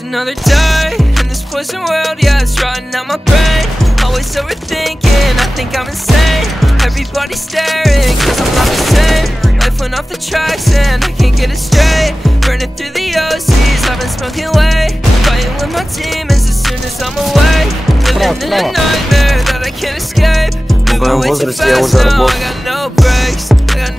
another day in this poison world, yeah, it's rotting out my brain. Always overthinking, I think I'm insane. Everybody's staring, cause I'm not the same. Life went off the tracks and I can't get it straight. Burning through the OCs, I've been smoking way. Fighting with my demons as soon as I'm away. Living in a nightmare that I can't escape. Moving way too fast now, I got no brakes. I got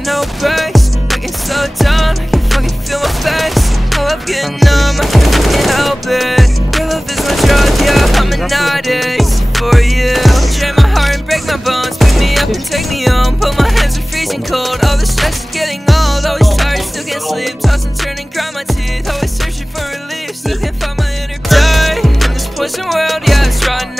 no brakes. I can slow down, I can fucking feel my face. I love getting numb, I can't fucking help it. Your love is my drug, yeah, I'm an addict for you. Drain my heart and break my bones, pick me up and take me home. But my hands are freezing cold, all the stress is getting old. Always tired, still can't sleep, toss and turn and grind my teeth. Always searching for relief, still can't find my inner Die in this poison world, yeah, it's rotting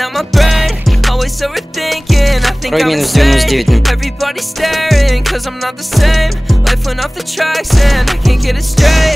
out my brain. Always overthinking, I think I'm insane. Everybody's staring, cause I'm not the same. Life went off the tracks and I can't get it straight.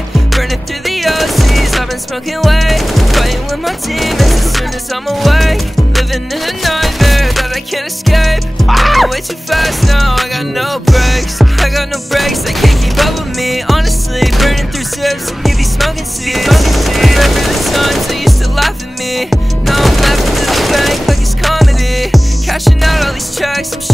Smoking way. Fighting with my demons as soon as I'm awake. Living in a nightmare that I can't escape. Moving way too fast now, I got no brakes. I got no brakes, they can't keep up with me. Honestly, burning through and you be smoking seeds. Remember the times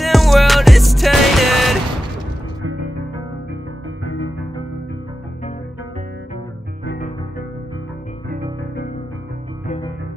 world, it's tainted.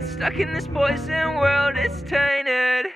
Stuck in this poison world, it's tainted.